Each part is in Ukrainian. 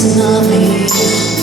з нами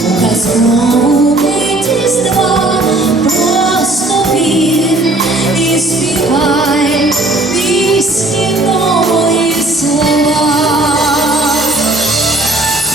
у казковому биті з два, просто він і співай пісні нової слова.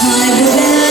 Хай буде,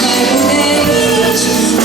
хай буде річ,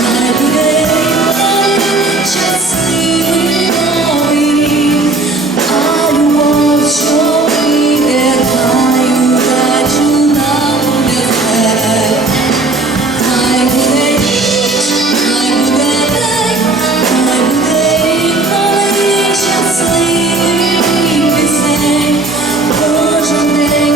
хай буде час.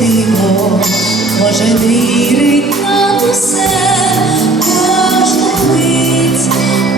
диво, може вірить на усе, кожна мить,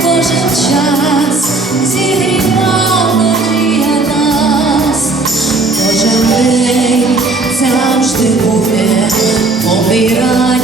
кожен час зігрівала нас, кожен день завжди буде помирання.